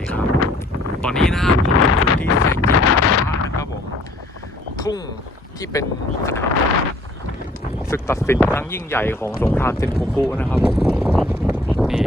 ดีครับ ตอนนี้นะครับผมอยู่ที่เซกินะครับผม ทุ่งที่เป็นสนามศึกตัดสินครั้งยิ่งใหญ่ของสงครามเซนโกคุนะครับผม นี่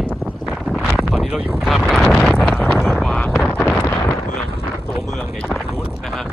ตอนนี้เราอยู่ท่ามกลางเมืองวางเมืองตัวเมืองเนี่ยอยู่ทางนู้นนะฮะ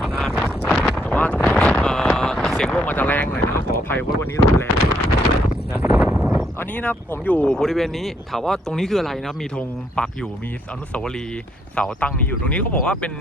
พระธาตุแต่ว่าเอ่อเสียงลมอาจจะแรงหน่อยนะครับขออภัยเพราะวันนี้ลมแรงมากนะ อันนี้นะผมอยู่บริเวณนี้ถามว่าตรงนี้คืออะไรนะมีธงปักอยู่มีอนุสาวรีย์เสาตั้งนี้อยู่ตรงนี้เขาบอกว่าเป็น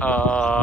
เอ่อ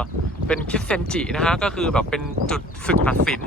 เป็นคิดเซนจินะฮะก็คือแบบเป็นจุดศึกตัดสิน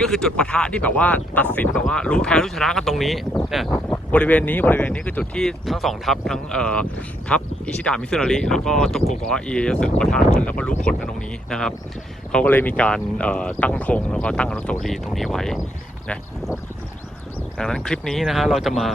ก็คือจุดปะทะที่แบบว่าตัดสินแบบว่ารู้แพ้รู้ชนะกันตรงนี้เนี่ยบริเวณนี้บริเวณนี้คือจุดที่ทั้งสองทัพทั้งเอ่อทัพอิชิดะมิซึนาริแล้วก็โตโกโกะเอยสึปะทะกันแล้วก็รู้ผลกันตรงนี้นะครับเขาก็เลยมีการเอ่อตั้งธงแล้วก็ตั้งอนุสาวรีย์ตรงนี้ไว้นะ ดังนั้นคลิปนี้นะฮะเราจะมา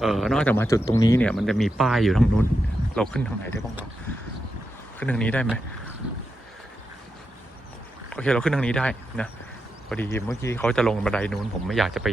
เอ่อนอกจากมาจุดตรงนี้เนี่ย มันจะมีป้ายอยู่ทางนู้น เราขึ้นทางไหนได้บ้างครับขึ้นทางนี้ได้ไหมโอเคเราขึ้นทางนี้ได้นะพอดีเมื่อกี้เขาจะลงบันไดนู้น ผมไม่อยากจะไป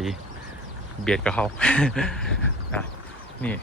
เบียดกับเขาอะนี่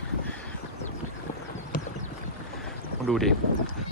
มาดูดิ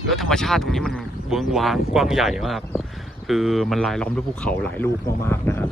แล้วธรรมชาติตรงนี้มันเวิ้งว้างกว้างใหญ่มาก คือมันลายล้อมด้วยภูเขาหลายลูกมากๆนะฮะ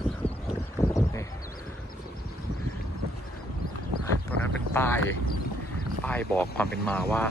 นี่ตรงนั้นเป้าย ป้ายบอกความเป็นมาว่า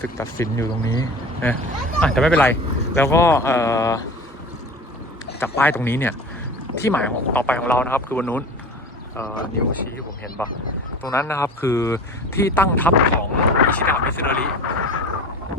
ศึกตัดสินอยู่ตรงนี้นะอะแต่ไม่เป็นไร แล้วก็เอ่อจากป้ายตรงนี้เนี่ย ที่หมายของต่อไปของเรานะครับ คือวันนู้นเอ่อนิ้วชี้ผมเห็นปะตรงนั้นนะครับคือที่ตั้งทัพของอิชิดะมิซึนาริ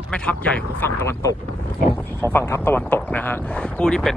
แม่ทัพใหญ่ของฝั่งตะวันตกของของฝั่งทัพตะวันตกนะฮะผู้ที่เป็น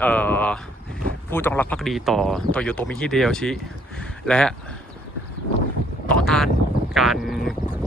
เอ่อผู้จงรักภักดีต่อโตโยโตมิฮิเดโยชิ และ ต่อต้านการ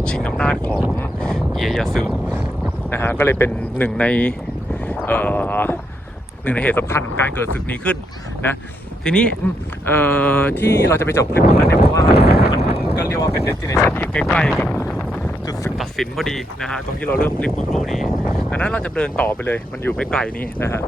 ชิงอำนาจของเอียยาสึนะฮะก็เลยเป็นหนึ่งในหนึ่งในเหตุสำคัญของการเกิดศึกนี้ขึ้นนะทีนี้เอ่อที่เราจะไปจบคลิปตรงนั้นเนี่ยเพราะว่ามันก็เรียกว่าเป็น destination ที่ใกล้ๆกับจุดศึกตัดสินพอดีนะฮะตรงที่เราเริ่มคลิปเมื่อครู่นี้ดังนั้นเราจะเดินต่อไปเลยมันอยู่ไม่ไกลนี้นะฮะ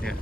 เนี่ย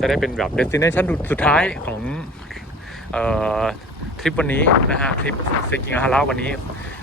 จะได้เป็นแบบ destination สุดท้ายของออทริปวันนี้นะฮะทริปเซกิงาฮาระวันนี้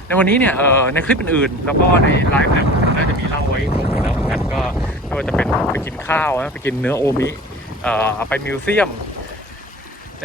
ในวันนี้เนี่ยในคลิปอื่นๆ แล้วก็ในไลฟ์เนี่ยผมน่าจะมีเล่าไว้รงอยู่แล้วเหมือนกันก็ไม่ว่าจะเป็นไปกินข้าวนะไปกินเนื้อโอมิออไปมิวเซียม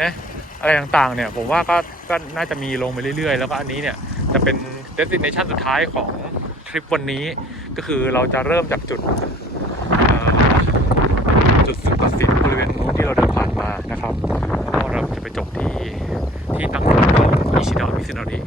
นะอะไรต่างๆเนี่ยผมว่าก็ก็น่าจะมีลงไปเรื่อยๆ แล้วก็อันนี้เนี่ยจะเป็นเดสติเนชันสุดท้ายของทริปวันนี้ ก็คือเราจะเริ่มจากจุดเอ่อจุดสุดตัดสินบริเวณนู้นที่เราเดิ นะครับแล้วก็เราจะไปจบที่ที่ตั้งของอิชิดะมิซึนาริ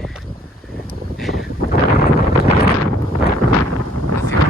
เสียง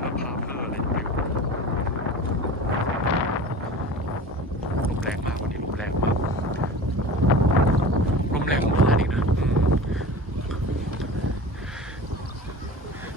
แล้วพาเพออะไรอยู่ลมแรงมากวันนี้ลมแรงมากลมแรงมากอีกนะอืม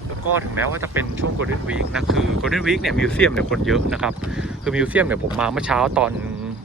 แล้ว ก็ถึงแม้ว่าจะเป็นช่วง Golden Week นะคือ Golden Week เนี่ยมิวเซียมเนี่ยคนเยอะนะครับ คือมิวเซียมเนี่ยผมมาเมื่อเช้าตอน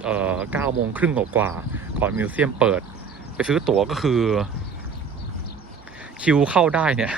เอ่อ9โมงครึ่งกว่าก่อนมิวเซียมเปิด ไปซื้อตั๋วก็คือ คิวเข้าได้เนี่ย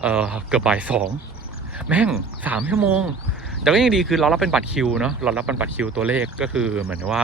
เออเกือบบ่ายสองแม่งสามชั่วโมงแต่ก็ยังดีคือเรารับเป็นบัตรคิวเนาะเรารับเป็นบัตรคิวตัวเลขก็คือเหมือนว่า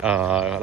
เออ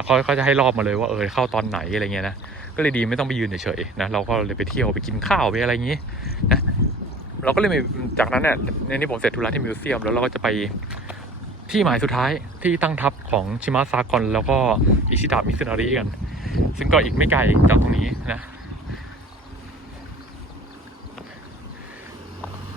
เขาเขาจะให้รอบมาเลยว่าเออเข้าตอนไหนอะไรเงี้ยนะก็เลยดีไม่ต้องไปยืนเฉยๆนะเราก็เลยไปเที่ยวไปกินข้าวไปอะไรอย่างงี้นะ เราก็เลยมีจากนั้นเนี่ยในนี้ผมเสร็จธุระที่มิวเซียม แล้วเราก็จะไปที่หมายสุดท้ายที่ตั้งทัพของชิมาซากอนแล้วก็อิชิดะมิซึนาริกัน ซึ่งก็อีกไม่ไกลจากตรงนี้นะ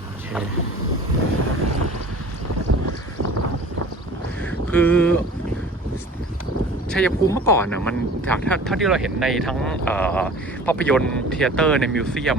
โอเคคือชัยภูมิเมื่อก่อนอะมันจากเท่าที่เราเห็นในทั้งภาพยนตร์เทเตอร์ในมิวเซียม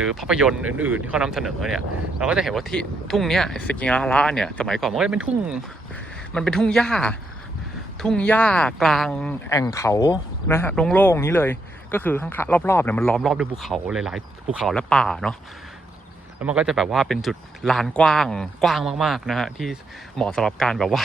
หรือภาพยนตร์อื่นๆที่เขานำเสนอเนี่ยเราก็จะเห็นว่าที่ทุ่งเนี้ยสกิงาระเนี่ยสมัยก่อนมันก็จะเป็นทุ่งมันเป็นทุ่งหญ้า ทุ่งหญ้ากลางแอ่งเขานะฮะโล่งๆนี้เลย ก็คือข้างๆรอบๆเนี่ยมันล้อมรอบด้วยภูเขาหลายๆภูเขาและป่าเนาะแล้วมันก็จะแบบว่าเป็นจุดลานกว้างกว้างมากๆนะฮะที่เหมาะสำหรับการแบบว่า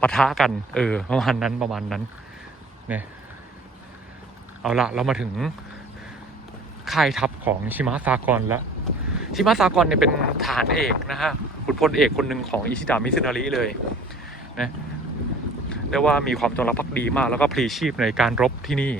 ปะทะกัน เออประมาณนั้นประมาณนั้นเนี่ยเอาละเรามาถึง ค่ายทัพของชิมาซากอนแล้วชิมาซากอนเนี่ยเป็นฐานเอกนะฮะขุนพลเอกคนหนึ่งของอิชิดะมิซึนาริเลยนะเรียกว่ามีความจงรักภักดีมาก แล้วก็พลีชีพในการรบที่นี่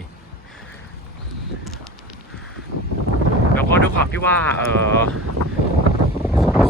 แล้วก็ด้วยความที่ว่าเออ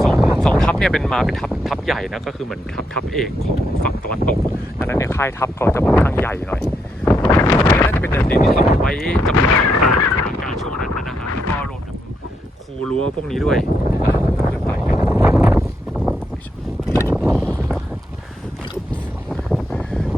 สองสองทัพเนี่ยเป็นมาเป็นทัพทัพใหญ่นะก็คือเหมือนทัพทัพเอกของฝั่งตะวันตกดังนั้นเนี่ยค่ายทัพก็จะค่อนข้างใหญ่หน่อยน่าจะเป็นเดินดินที่ทำไว้จำลอง รั้วพวกนี้ด้วยอะขึ้นไปกัน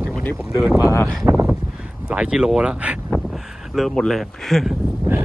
จริงวันนี้ผมเดินมาหลายกิโลแล้ว เริ่มหมดแรงนะ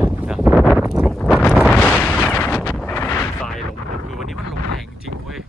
ทรายลงคือวันนี้มันลงแรงจริงเว้ย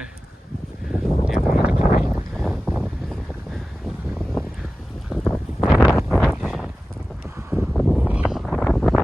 นะเดี๋ยวเราจะขึ้นไปอีก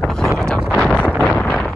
ก็คือจาก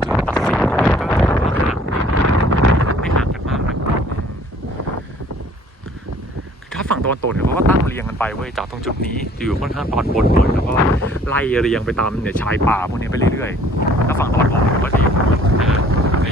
จุดตัดสินเนี่ยก็ห่างไม่ห่างกันมากนะคือถ้าฝั่ งตะวันตกเนี่ยเขาก็ตั้งเรียงกันไปเว้ยจากตรงจุดนี้อยู่ค่อนข้างตอนบนหน่อยแล้วก็ไล่เรียงไปตามเนี่ยชายป่าพวกนี้ไปเรื่อยๆถ้าฝั่งตะวันออกเนี่ยก็จะอยู่ออใน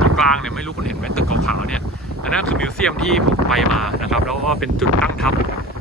ตรงกลางเนี่ยไม่รู้คุณเห็นไหมตึกขาวๆเนี่ยอันนั้นคือมิวเซียมที่ผมไปมานะครับแล้วก็เป็นจุดตั้งทัพ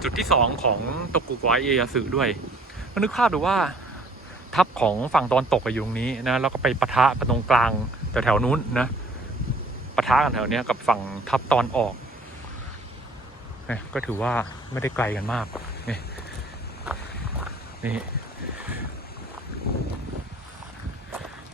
จุดที่สองของโตกุกไวเอยาสึด้วยก็นึกภาพดูว่าทัพของฝั่งตะวันตกอยู่ตรงนี้นะแล้วก็ไปปะทะกันตรงกลางแถวๆนู้นนะปะทะกันแถวเนี้ยกับฝั่งทัพตอนออก นี่ก็ถือว่าไม่ได้ไกลกันมาก นี่ นี่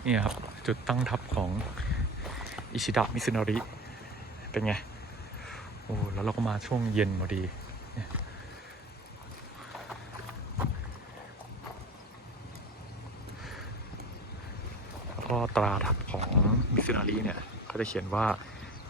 นี่ครับ จุดตั้งทัพของอิชิดะมิซุนาริ เป็นไง โอ้แล้วเราก็มาช่วงเย็นพอดีแล้วก็ตราทัพของมิซุนาริเนี่ยเขาจะเขียนว่า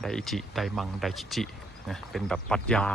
ไดอิจิ ไดมัง ไดคิจิ นะเป็นแบบปรัชญา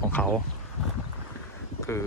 ของเขา คือ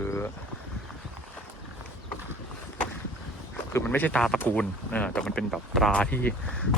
คือมันไม่ใช่ตาตระกูลเออแต่มันเป็นแบบตราที่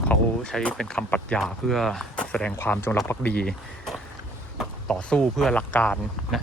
เขาใช้เป็นคำปรัชญาเพื่อแสดงความจงรักภักดี ต่อสู้เพื่อหลักการนะ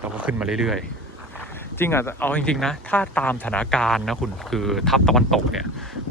เราก็ขึ้นมาเรื่อยๆ จริงอะเอาจริงๆนะ ถ้าตามสถานการณ์นะคุณคือทัพตะวันตกเนี่ย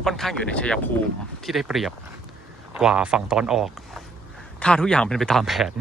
ค่อนข้างอยู่ในชัยภูมิที่ได้เปรียบกว่าฝั่งตอนออก ถ้าทุกอย่างเป็นไปตามแผน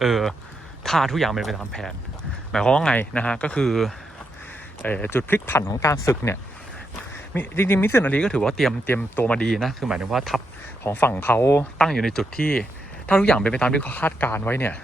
เออ ถ้าทุกอย่างเป็นไปตามแผน หมายความว่าไงนะฮะ ก็คืออจุดพลิกผันของการศึกเนี่ยมิจริงๆมิสซินารีก็ถือว่าเตรียมเตรียมตัวมาดีนะ คือหมายถึงว่าทัพของฝั่งเขาตั้งอยู่ในจุดที่ ถ้าทุกอย่างเป็นไปตามที่เขาคาดการไว้เนี่ย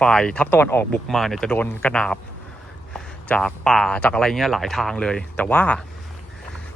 ฝ่ายทัพตะวันออกบุกมาเนี่ยจะโดนกระนาบ จากป่าจากอะไรเงี้ยหลายทางเลย แต่ว่า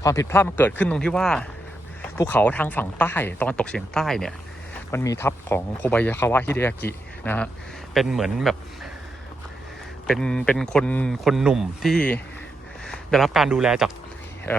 ความผิดพลาดมันเกิดขึ้นตรงที่ว่าภูเขาทางฝั่งใต้ตะวันตกเฉียงใต้เนี่ย มันมีทัพของโคบายาคาวะฮิเดอากินะฮะเป็นเหมือนแบบเป็นเป็นคนคนหนุ่มที่ได้รับการดูแลจาก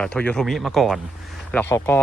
โทโยโทมิมาก่อน แล้วเขาก็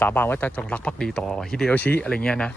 สาบานว่าจะจงรักภักดีต่อฮิเดโยชิอะไรเงี้ยนะ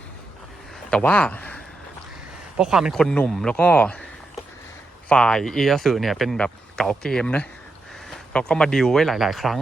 แต่ว่าเพราะความเป็นคนหนุ่มแล้วก็ฝ่ายเอียสึเนี่ยเป็นแบบเก๋าเกมนะเขาก็มาดิวไว้หลาย ๆ ครั้ง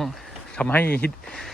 ทำให้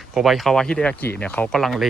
โคบายคาวะฮิเดอากิเนี่ยเขาก็ลังเล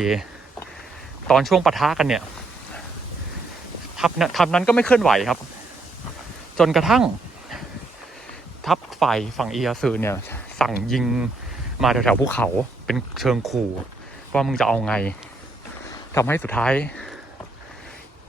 ตอนช่วงปะทะกันเนี่ยทัพทัพนั้นก็ไม่เคลื่อนไหวครับ จนกระทั่ง ทัพฝ่ายฝั่งเอียซือเนี่ย สั่งยิงมาแถวๆภูเขาเป็นเชิงขู่ว่ามึงจะเอาไงทำให้สุดท้าย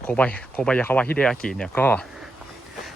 โคบายโคบายาคาวะฮิเดอากิเนี่ยก็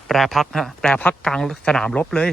แปรพักฮะแปรพักกลางสนามรบเลย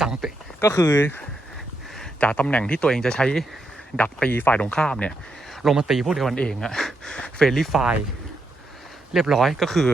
สั่งเตะก็คือจากตำแหน่งที่ตัวเองจะใช้ดักตีฝ่ายตรงข้ามเนี่ย ลงมาตีพวกเดียวกันเองอะเฟรลี่ไฟเรียบร้อยก็คือ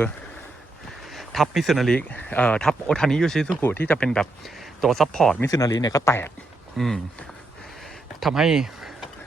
ทัพมิซุนาริเอ่อทัพโอทานิโยชิซุกุที่จะเป็นแบบตัวซัพพอร์ตมิซุนาริเนี่ยก็แตก อืมทำให้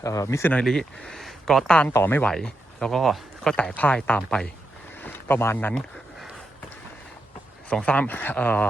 เอ่อมิซุนาริก็ต้านต่อไม่ไหว แล้วก็ก็แตกพ่ายตามไป ประมาณนั้นสงครามเอ่อ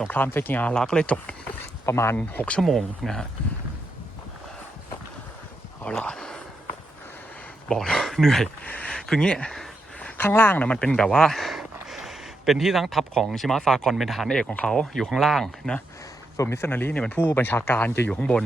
สงครามเซกิงาระก็เลยจบประมาณหกชั่วโมงนะฮะ เอาละบอกแล้ว เหนื่อย คืองี้ข้างล่างนะมันเป็นแบบว่า เป็นที่ตั้งทัพของชิมะซากอนเป็นทหารเอกของเขาอยู่ข้างล่างนะส่วนมิสซนารีเนี่ยเป็นผู้บัญชาการจะอยู่ข้างบน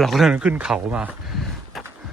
เราก็เลยขึ้นเขามา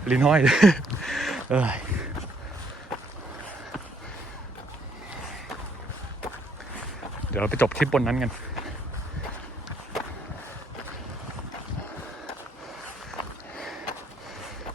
ลิน้อยเออเดี๋ยวเราไปจบทริปบนนั้นกัน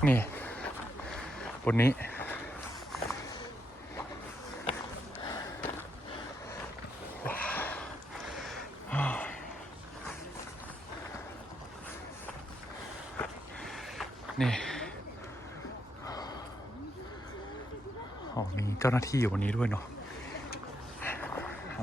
นี่ บนนี้ นี่มีเจ้าหน้าที่อยู่วันนี้ด้วยเนาะ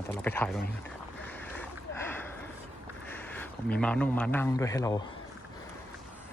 แต่เราไปถ่ายตรงนี้กันมีม้านุ่งมานั่งด้วยให้เรา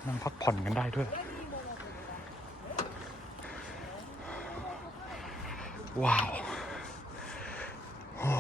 นั่งพักผ่อนกันได้ด้วย ว้าวโอ้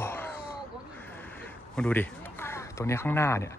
คุณดูดิ ตรงนี้ข้างหน้าเนี่ย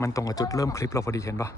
มันตรงกับจุดเริ่มคลิปเราพอดีเห็นปะ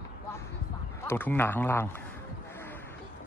ตรงทุ่งนาข้างล่าง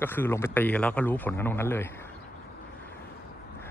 ก็คือลงไปตีกันแล้วก็รู้ผลกันตรงนั้นเลย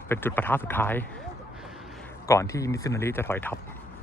เป็นจุดประทัดสุดท้าย ก่อนที่มิสซินารีจะถอยทับ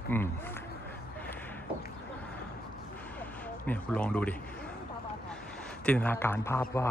อืมเนี่ยคุณลองดูดิ จินตนาการภาพว่า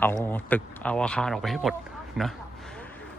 เอาตึกเอาอาคารออกไปให้หมดนะ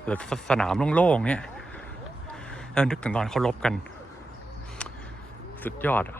หรือสนามโล่งๆเนี่ยแล้วนึกถึงตอนเขารบกัน สุดยอดอ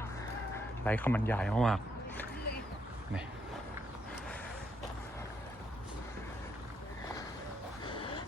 ะไร้คำบรรยายมากๆนี่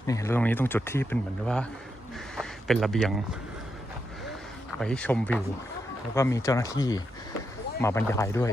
นี่เรื่องนี้ตรงจุดที่เป็นเหมือนว่า เป็นระเบียง ไว้ชมวิว แล้วก็มีเจ้าหน้าที่มาบรรยายด้วย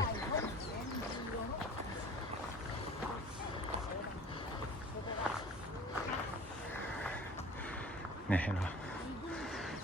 เนี่ยเห็นปะ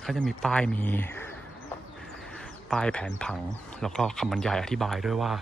เขาจะมีป้ายมีป้ายแผนผัง แล้วก็คำบรรยายอธิบายด้วยว่า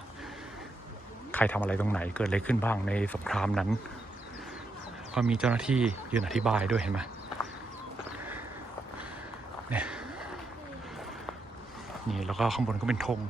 ใครทำอะไรตรงไหนเกิดอะไรขึ้นบ้างในสงครามนั้น ก็มีเจ้าหน้าที่ยืนอธิบายด้วยเห็นไหมเนี่ยนี่แล้วก็ข้างบนก็เป็นธง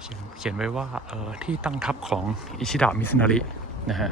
เขียนเขียนไว้ว่าเออที่ตั้งทัพของอิชิดะมิสนารินะฮะ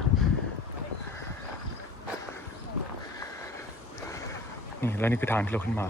นี่แล้วนี่คือทางที่เราขึ้นมา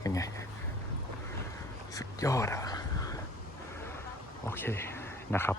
เป็นไง สุดยอดอะโอเคนะครับ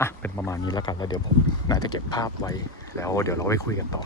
อะ เป็นประมาณนี้แล้วกัน แล้วเดี๋ยวผมน่าจะเก็บภาพไว้ แล้วเดี๋ยวเราไปคุยกันต่อ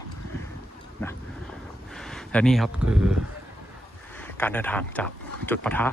นะและนี่ครับคือ การเดินทางจากจุดปะทะ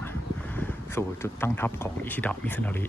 สู่จุดตั้งทัพของอิชิดะมิสนาริ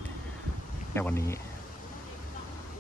ในวันนี้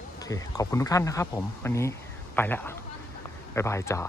โอเค ขอบคุณทุกท่านนะครับผม วันนี้ไปแล้ว บ๊ายบายจ้า